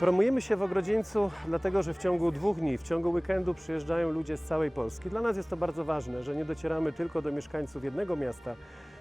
Promujemy się w Ogrodzieńcu, dlatego że w ciągu dwóch dni, w ciągu weekendu przyjeżdżają ludzie z całej Polski. Dla nas jest to bardzo ważne, że nie docieramy tylko do mieszkańców jednego miasta,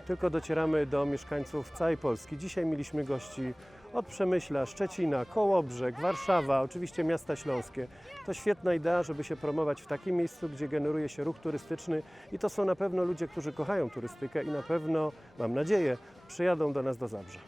tylko docieramy do mieszkańców całej Polski. Dzisiaj mieliśmy gości od Przemyśla, Szczecina, Kołobrzeg, Warszawa, oczywiście miasta śląskie. To świetna idea, żeby się promować w takim miejscu, gdzie generuje się ruch turystyczny i to są na pewno ludzie, którzy kochają turystykę i na pewno, mam nadzieję, przyjadą do nas do Zabrza.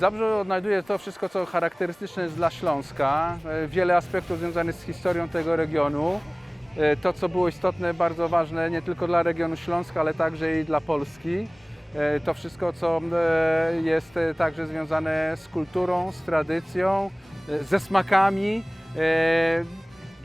W Zabrzu odnajduję to wszystko, co charakterystyczne jest dla Śląska. E, Wiele aspektów związanych z historią tego regionu. E, To, co było istotne, bardzo ważne nie tylko dla regionu Śląska, ale także i dla Polski. E, To wszystko, co jest także związane z kulturą, z tradycją, ze smakami.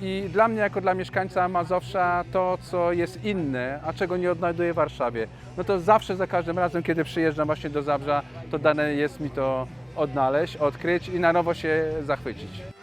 I dla mnie, jako dla mieszkańca Mazowsza, to, co jest inne, a czego nie odnajduję w Warszawie, no to zawsze, za każdym razem, kiedy przyjeżdżam właśnie do Zabrza, to dane jest mi to odnaleźć, odkryć i na nowo się zachwycić.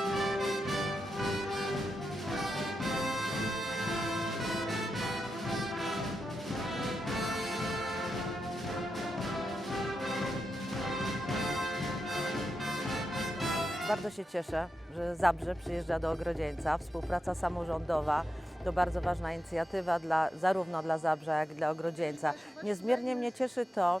Bardzo się cieszę, że Zabrze przyjeżdża do Ogrodzieńca. Współpraca samorządowa to bardzo ważna inicjatywa dla, zarówno dla Zabrza, jak i dla Ogrodzieńca. Niezmiernie mnie cieszy to,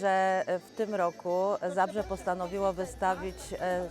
że w tym roku Zabrze postanowiło wystawić e,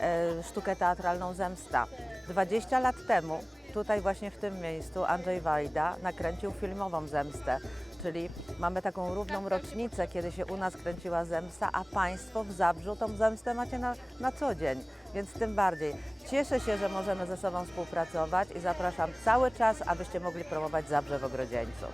e, sztukę teatralną Zemsta. 20 lat temu tutaj właśnie w tym miejscu Andrzej Wajda nakręcił filmową Zemstę. Czyli mamy taką równą rocznicę, kiedy się u nas kręciła zemsta, a Państwo w Zabrzu tą zemstę macie na, na co dzień, więc tym bardziej. Cieszę się, że możemy ze sobą współpracować i zapraszam cały czas, abyście mogli promować Zabrze w Ogrodzieńcu.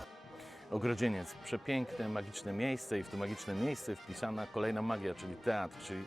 Ogrodzieniec, przepiękne, magiczne miejsce i w to magiczne miejsce wpisana kolejna magia, czyli teatr, czyli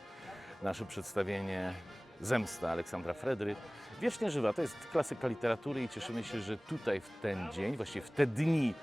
nasze przedstawienie Zemsta Aleksandra Fredry. Wiecznie żywa, to jest klasyka literatury i cieszymy się, że tutaj w ten dzień, właściwie w te dni,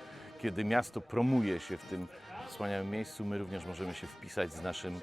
kiedy miasto promuje się w tym wspaniałym miejscu, my również możemy się wpisać z naszym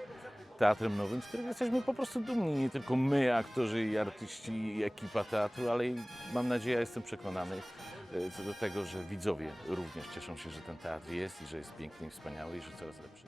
teatrem nowym, z którego jesteśmy po prostu dumni. Nie tylko my, aktorzy i artyści i ekipa teatru, ale i mam nadzieję, jestem przekonany e, co do tego, że widzowie również cieszą się, że ten teatr jest i że jest piękny wspaniały i że coraz lepszy.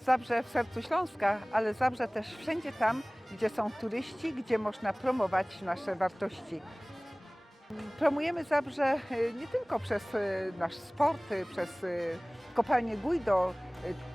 Zabrze w sercu Śląska, ale Zabrze też wszędzie tam, gdzie są turyści, gdzie można promować nasze wartości. Promujemy Zabrze y, nie tylko przez y, nasz sport, y, przez kopalnię Guido,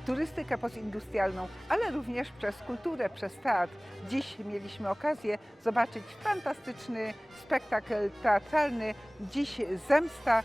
turystykę postindustrialną, ale również przez kulturę, przez teatr. Dziś mieliśmy okazję zobaczyć fantastyczny spektakl teatralny. Dziś Zemsta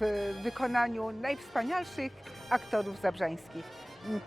w wykonaniu najwspanialszych aktorów zabrzańskich.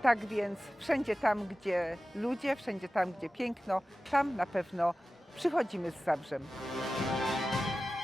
Tak więc wszędzie tam, gdzie ludzie, wszędzie tam, gdzie piękno, tam na pewno przychodzimy z Zabrzem.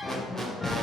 Thank you.